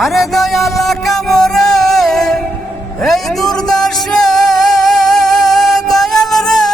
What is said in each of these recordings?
আরে দয়াল কামরে, এই দুর্দশে দয়াল রে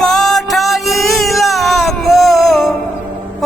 পাঠাইলা গো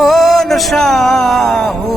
ওন সাহু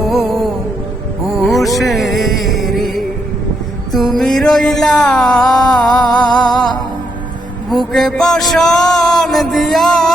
তুমি রইলা, বুকে পাশান দিয়া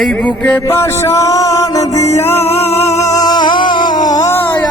এই বুকে পাশান দিয়া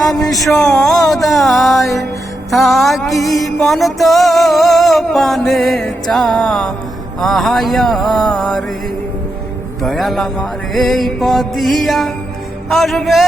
আমি সদাই থাকি পনত পানে চা। আহায়ারে দয়াল আমার এই পদিয়া আসবে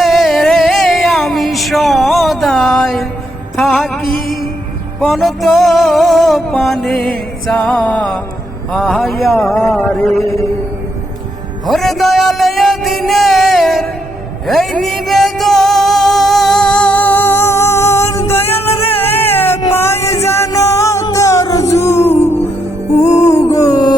রে, আমি সদাই থাকি পনত পানে চা। আহায়ারে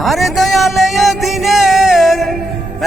আরে দয়াল দিনের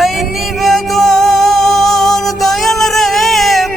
এই নিবেদন, দয়াল রে,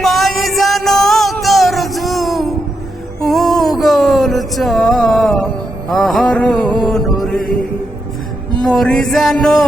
পাই জানো তোর জু উগল চ আহরণ রে, মরি জানো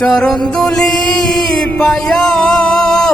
চরণ দুলি পায়া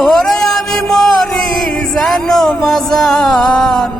হরে আমি মরি জানো বাজান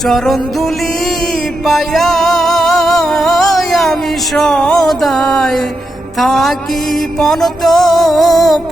চরণ দুলি পায়া সদায় থাকি পনত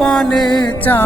পানে চা।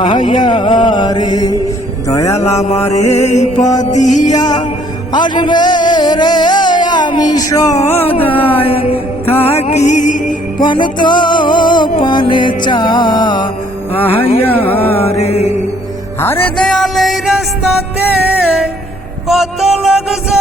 আয়ারে দয়াল আমার এই পদিয়া আসবে রে আমি সদায় থাকি পনত পানে চা। আয়ারে আরে দয়াল এই রাস্তাতে কত লোকজন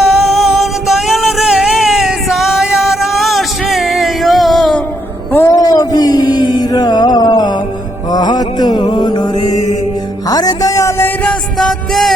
রাস্তাতে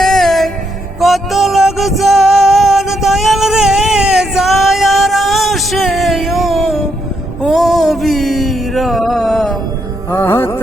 কত লোকজন দয়াল রে সায়ার আসে ও বীর আহত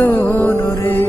রে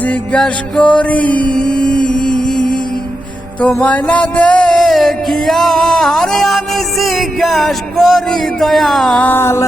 জিজ্ঞাস করি, তোমায় না দেখিয়া আরে আমি জিজ্ঞাস করি, দয়াল,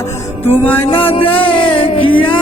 তোমায় না দেখিয়া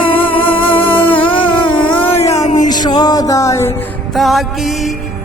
আমি সদাই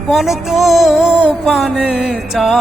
কোন তো পানে চা।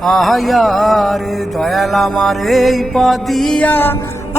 আহার দয়াল আমার এই পদিয়া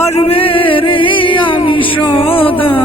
আর মেরে আমি সদা